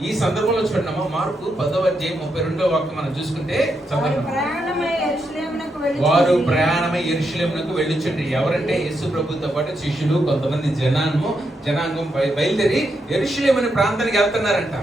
ఈ సందర్భంలో చూడమ్మా మార్కు పదవ అధ్యాయం ముప్పై రెండో వాక్యం మనం చూసుకుంటే వారు ప్రయాణమై ఎరుషులేమునకు వెళ్ళుచుండ్రి ఎవరంటే యేసు ప్రభుతో పాటు శిష్యులు కొంతమంది జనాంగం జనాంగం బయ- బయలుదేరి ఎరుషులేం అనే ప్రాంతానికి వెళ్తున్నారంట.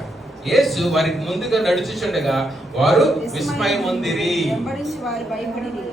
యేసు వారికి ముందుగా నడుచుచుండగా వారు విస్మయం పొందిరి వెంబడించి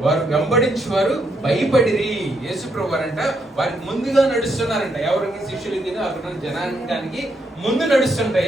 వారు వెంబడించి వారు భయపడిరి. యేసు ప్రభు వారంట వారికి ముందుగా నడుస్తున్నారంట. ఎవరికి శిష్యులకి అక్కడ ఉన్న జనాంగానికి ముందు నడుస్తుంటే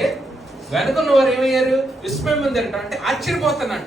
వెనుకున్న వారు ఏమయ్యారు? విస్మయం తింటారు అంటే ఆశ్చర్యపోతున్నాడు.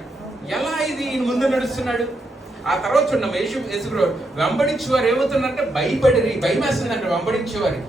ఎలా ఇది ఈయన ముందు నడుస్తున్నాడు? ఆ తర్వాత చూడండి యేసు యేసు ప్రభు వారు ఏమవుతున్నారంటే భయపడిరి భయమేస్తుందంట వెంబడించే వారి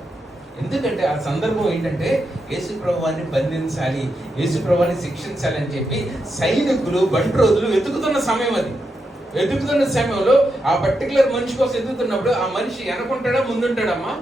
ఎందుకంటే ఆ సందర్భం ఏంటంటే యేసు ప్రభువాన్ని బంధించాలి యేసు ప్రభువాన్ని శిక్షించాలి అని చెప్పి సైనికులు బండి రోజులు వెతుకుతున్న సమయం అది. వెతుకుతున్న సమయంలో ఆ పర్టికులర్ మనిషి కోసం ఎదుగుతున్నప్పుడు ఆ మనిషి వెనకుంటాడా ముందుంటాడమ్మా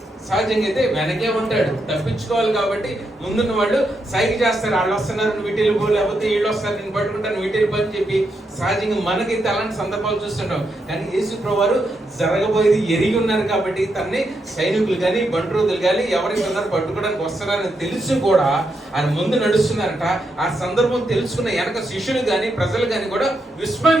సహజంగా అయితే వెనకే ఉంటాడు. తప్పించుకోవాలి కాబట్టి ముందున్న వాళ్ళు సైకి చేస్తారు. వాళ్ళు వస్తున్నారు నువ్వు పో లేకపోతే వీళ్ళు వస్తారు నేను పట్టుకుంటాను వీటిల్ పో అని చెప్పి సహజంగా మనకైతే అలాంటి సందర్భాలు చూస్తుంటాం. కానీ యేసు ప్రభువారు జరగబోయేది ఎరిగి ఉన్నారు కాబట్టి తన్ని సైనికులు కానీ బంట్రోదులు కానీ ఎవరికి ఉన్నారు పట్టుకోవడానికి వస్తున్నారని తెలుసు కూడా ఆయన ముందు నడుస్తున్నారంట. ఆ సందర్భం తెలుసుకున్న వెనక శిష్యులు కానీ ప్రజలు కానీ కూడా విస్మయం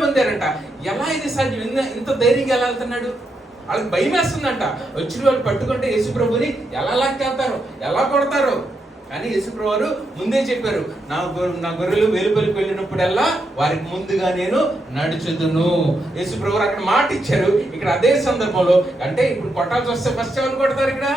పొందారంట. ఎలా ఇది సాధ్యం? ఇంత- ఇంత ధైర్యంగా ఎలా వెళ్తున్నాడు? వాళ్ళకి భయం వేస్తుందంట. వచ్చిన వాళ్ళు పట్టుకుంటే యేసుప్రభుని ఎలా లాక్కేస్తారు ఎలా కొడతారు? కానీ యేసుప్రభువారు ముందే చెప్పారు నా గొర్రె- నా గొర్రెలు వెలుపలికి వెళ్ళినప్పుడల్లా వారికి ముందుగా నేను నడుచుదును. యేసుప్రభు అక్కడ మాట ఇచ్చారు. ఇక్కడ అదే సందర్భంలో అంటే ఇప్పుడు కొట్టాల్సి వస్తే ఫస్ట్ ఎవరు కొడతారు ఇక్కడ?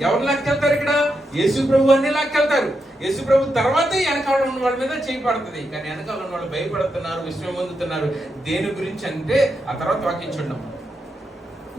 ఎవరు లాక్కెళ్తారు ఇక్కడ? యేసుప్రభు అన్ని లాక్కెళ్తారు యేసుప్రభు తర్వాత వెనకాల ఉన్న వాళ్ళ మీద చేయి పడుతుంది. కానీ వెనకాల ఉన్న వాళ్ళు భయపడుతున్నారు విశ్వం పొందుతున్నారు. దేని గురించి అంటే ఆ తర్వాత వాకించుండం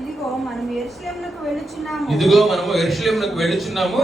ఇదిగో మనం యెరూషలేమునకు వెళ్ళుచున్నాము. ఇదిగో మనము ఎరుషలేమునకు వెళ్ళుచున్నాము.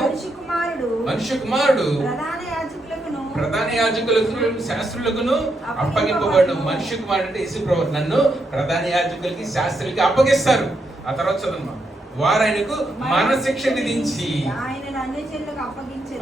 మనిషి కుమారుడు ప్రధాన యాజకులకును ప్రధాన యాజకులకు శాస్త్రులకును అప్పగింపబడు మనుష్య కుమారుడు అంటే యేసు ప్రభు నన్ను ప్రధాన యాజకులకి శాస్త్రులకి అప్పగిస్తారు. ఆ తర్వాత చదవమ్మా వారు ఆయనకు మరణశిక్ష విధించి.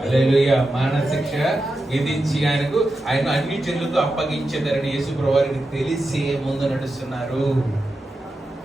చెల్లకు మరణశిక్ష విధించి ఆయనకు ఆయన అన్ని జనులకు అప్పగించేదారని యేసు ప్రభు వారికి తెలిసి ముందు నడుస్తున్నారు.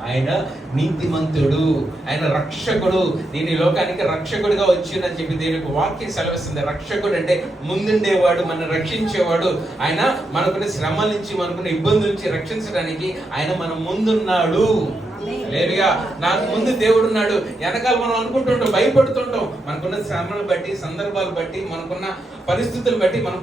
ఆయన నీతిమంతుడు ఆయన రక్షకుడు. నేను ఈ లోకానికి రక్షకుడిగా వచ్చిందని చెప్పి దీనికి వాక్యం సెలవిస్తుంది. రక్షకుడు అంటే ముందుండేవాడు మన రక్షించేవాడు. ఆయన మనకున్న శ్రమ నుంచి మనకున్న ఇబ్బంది నుంచి రక్షించడానికి ఆయన మన ముందున్నాడు. లేదుగా నాకు ముందు దేవుడు ఉన్నాడు. వెనకాల మనం అనుకుంటుంటాం భయపడుతుంటాం. మనకున్న శ్రమను బట్టి సందర్భాలు బట్టి మనకున్న పరిస్థితులు బట్టి మనం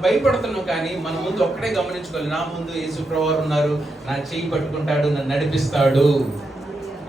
భయపడుతున్నాం కానీ మన ముందు ఒక్కడే గమనించుకోవాలి. నా ముందు యేసు ప్రభువారు ఉన్నారు. నా చేయి పట్టుకుంటాడు నన్ను నడిపిస్తాడు.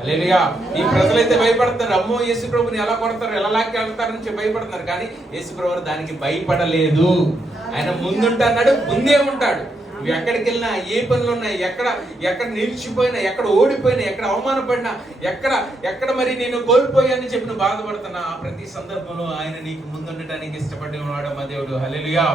లేదుగా ఈ ప్రజలైతే భయపడతారు. అమ్మో యేసు ప్రభుని ఎలా కొడతారు ఎలా లాక్కి వెళ్తారని చెప్పి భయపడుతున్నారు. కానీ యేసు ప్రభు దానికి భయపడలేదు. ఆయన ముందుంటున్నాడు ముందే ఉంటాడు. నువ్వు ఎక్కడికి వెళ్ళినా ఏ పనులు ఉన్నాయి ఎక్కడ ఎక్కడ నిలిచిపోయినా ఎక్కడ ఓడిపోయినా ఎక్కడ అవమానపడినా ఎక్కడ ఎక్కడ మరి నేను కోల్పోయానని చెప్పి నువ్వు బాధపడుతున్నా ఆ ప్రతి సందర్భంలో ఆయన నీకు ముందుండటానికి ఉన్నాడు మా దేవుడు. హలేలుయా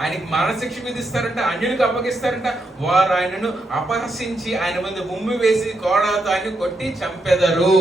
ఆయనకి మరణశిక్ష విధిస్తారంట అన్యులకు అప్పగిస్తారంట. వారు ఆయనను అపహసించి ఆయన ముందు ముమ్మి వేసి కోడాతో ఆయన కొట్టి చంపెదరు.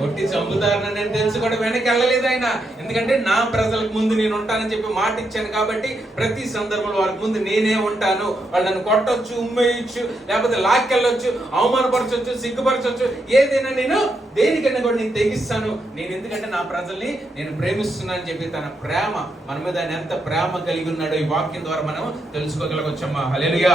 కొట్టి చంపుతారని నేను తెలుసు కూడా వెనక్కి వెళ్ళలేదు ఆయన. ఎందుకంటే నా ప్రజలకు ముందు నేను ఉంటానని చెప్పి మాట ఇచ్చాను కాబట్టి ప్రతి సందర్భంలో వారికి ముందు నేనే ఉంటాను. వాళ్ళని కొట్టొచ్చు ఉమ్మేయచ్చు లేకపోతే లాక్కెళ్ళొచ్చు అవమానపరచొచ్చు సిగ్గుపరచొచ్చు ఏదైనా నేను దేనికైనా కూడా నేను తెగిస్తాను. నేను ఎందుకంటే నా ప్రజల్ని నేను ప్రేమిస్తున్నాను అని చెప్పి తన ప్రేమ మన మీద ఆయన ఎంత ప్రేమ కలిగి ఉన్నాడో ఈ వాక్యం ద్వారా మనం తెలుసుకోగలగొచ్చమ్మా. హల్లెలూయా.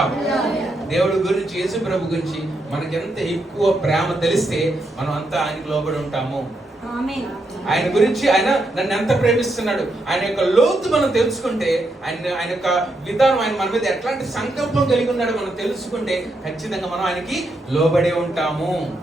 దేవుడి గురించి యేసు ప్రభు గురించి మనకి ఎంత ఎక్కువ ప్రేమ తెలిస్తే మనం అంతా ఆయనకు లోబడి ఉంటాము. ఆమేన్. ఆయన గురించి ఆయన నన్ను ఎంత ప్రేమిస్తున్నాడు? ఆయన యొక్క లోతు మనం తెలుసుకుంటే ఆయన ఆయన యొక్క విధానం ఆయన మన మీద ఎట్లాంటి సంకల్పం కలిగి ఉన్నాడో మనం తెలుసుకుంటే ఖచ్చితంగా మనం ఆయనకి లోబడి ఉంటాము.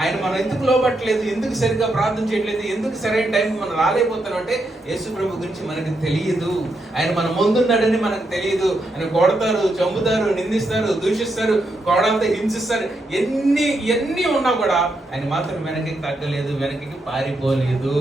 ఆయన మనం ఎందుకు లోబట్టలేదు ఎందుకు సరిగ్గా ప్రార్థన చేయట్లేదు ఎందుకు సరైన టైం మనం రాలేకపోతున్నాం అంటే యేసు ప్రభు గురించి మనకు తెలియదు. ఆయన మన ముందున్నాడని మనకు తెలియదు. ఆయన కొడతారు చంపుతారు నిందిస్తారు దూషిస్తారు కోడలతో హింసిస్తారు. ఎన్ని ఎన్ని ఉన్నా కూడా ఆయన మాత్రం వెనక్కి తగ్గలేదు వెనక్కి పారిపోలేదు.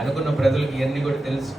అనుకున్న ప్రజలకు ఇవన్నీ కూడా తెలుసు.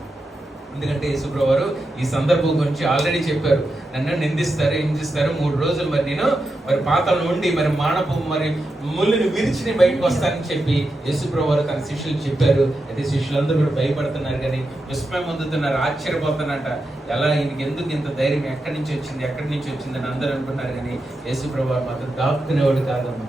ఎందుకంటే యేసుప్రభు వారు ఈ సందర్భం గురించి ఆల్రెడీ చెప్పారు. నన్ను నిందిస్తారు హింసిస్తారు మూడు రోజులు మరి నేను మరి పాతల నుండి మరి మానపు మరి ముళ్ళుని విరిచి నేను బయటకు వస్తానని చెప్పి యేసుప్రభు వారు తన శిష్యులు చెప్పారు. అయితే శిష్యులందరూ కూడా భయపడుతున్నారు కానీ విస్మయం పొందుతున్నారు ఆశ్చర్యపోతున్నారట. ఎలా ఈయనకి ఎందుకు ఇంత ధైర్యం? ఎక్కడి నుంచి వచ్చింది? ఎక్కడి నుంచి వచ్చిందని అందరూ అనుకున్నారు కానీ యేసుప్రభు వారు మాత్రం దాక్కునేవాడు కాదమ్మా.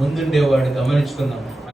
ముందుండేవాడు గమనించుకుందాం.